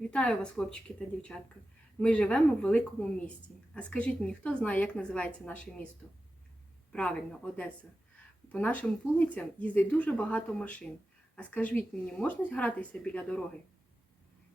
Вітаю вас, хлопчики та дівчатка. Ми живемо в великому місті. А скажіть мені, хто знає, як називається наше місто? Правильно, Одеса. По нашим вулицям їздить дуже багато машин. А скажіть мені, можна гратися біля дороги?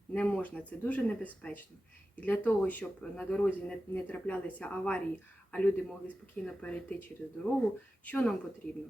Не можна, це дуже небезпечно. І для того, щоб на дорозі не, не траплялися аварії, а люди могли спокійно перейти через дорогу, що нам потрібно?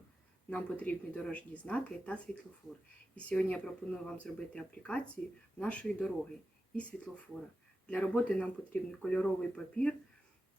Нам потрібні дорожні знаки та світлофор. І сьогодні я пропоную вам зробити аплікацію нашої дороги і світлофора. Для роботи нам потрібен кольоровий папір,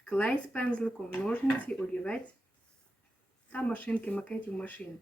клей з пензликом, ножниці, олівець та машинки макетів машин,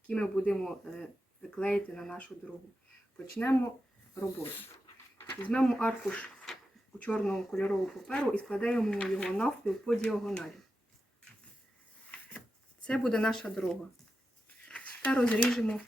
які ми будемо е, клеїти на нашу дорогу. Почнемо роботу. Візьмемо аркуш у чорного кольорового паперу і складаємо його навпіл по діагоналі. Це буде наша дорога. Та розріжемо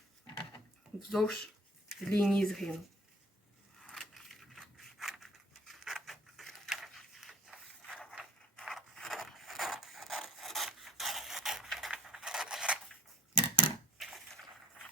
вздовж лінії згину.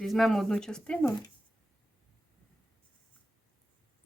Візьмемо одну частину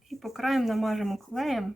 і по краям намажемо клеєм.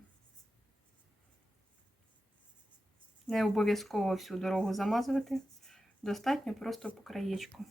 Не обов'язково всю дорогу замазувати, достатньо просто по краєчку.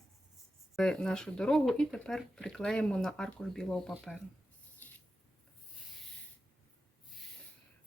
Нашу дорогу і тепер приклеїмо на аркуш білого паперу.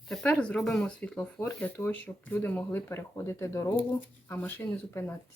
Тепер зробимо світлофор для того, щоб люди могли переходити дорогу, а машини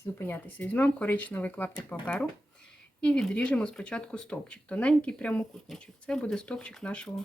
зупинятися. Візьмемо коричневий клаптик паперу і відріжемо спочатку стовпчик, тоненький прямокутничок. Це буде стовпчик нашого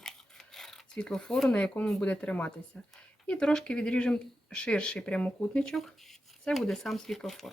світлофору, на якому буде триматися. І трошки відріжемо ширший прямокутничок. Це буде сам світлофор.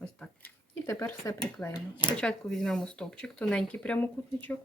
Ось так. І тепер все приклеїмо. Спочатку візьмемо стовпчик, тоненький прямокутничок.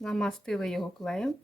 Намастили його клеєм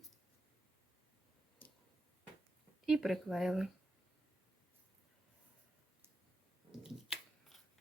і приклеїли.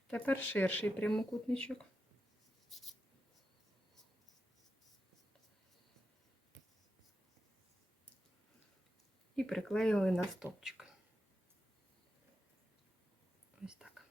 Тепер ширший прямокутничок. І приклеїли на стовпчик. Ось так.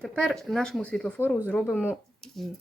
Тепер нашому світлофору зробимо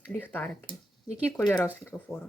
ліхтарики. Які кольори світлофору?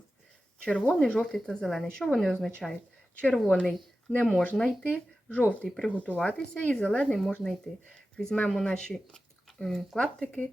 Червоний, жовтий та зелений. Що вони означають? Червоний не можна йти, жовтий приготуватися і зелений можна йти. Візьмемо наші клаптики,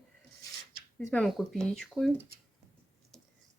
візьмемо копієчкою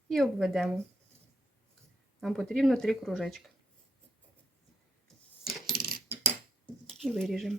і обведемо. Нам потрібно три кружечки. І виріжемо.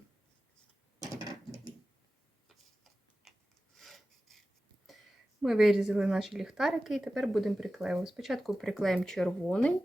Ми вирізали наші ліхтарики і тепер будемо приклеювати. Спочатку приклеїмо червоний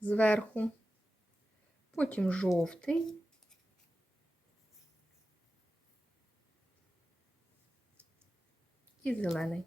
зверху, потім жовтий. І зелений.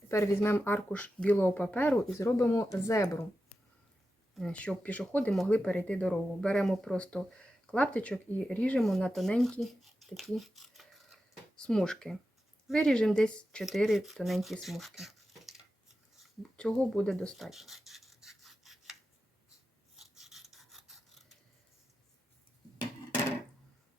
Тепер візьмемо аркуш білого паперу і зробимо зебру, щоб пішоходи могли перейти дорогу. Беремо просто клаптичок і ріжемо на тоненькі такі смужки. Виріжемо десь 4 тоненькі смужки. Цього буде достатньо.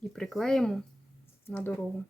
І приклеїмо на дорогу.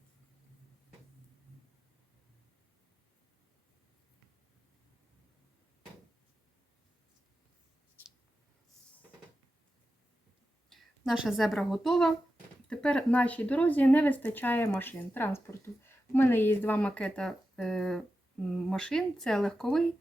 Наша зебра готова. Тепер нашій дорозі не вистачає машин транспорту. У мене є два макета е, машин: це легковий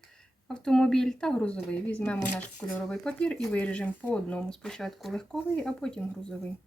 автомобіль та грузовий. Візьмемо наш кольоровий папір і виріжемо по одному. Спочатку легковий, а потім грузовий.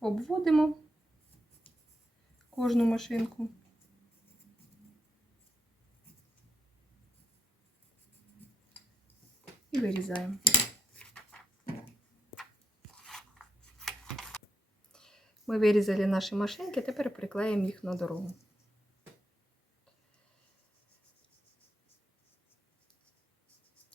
Обводимо кожну машинку. І вирізаємо. Ми вирізали наші машинки, тепер приклеїмо їх на дорогу.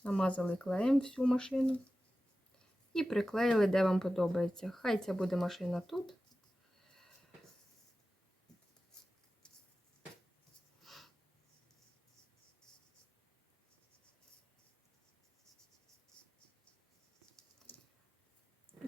Намазали клеєм всю машину і приклеїли, де вам подобається. Хай ця буде машина тут.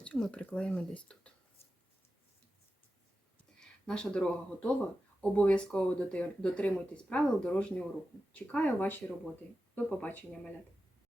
Цю ми приклеїмо десь тут. Наша дорога готова. Обов'язково дотримуйтесь правил дорожнього руху. Чекаю ваші роботи. До побачення, малята.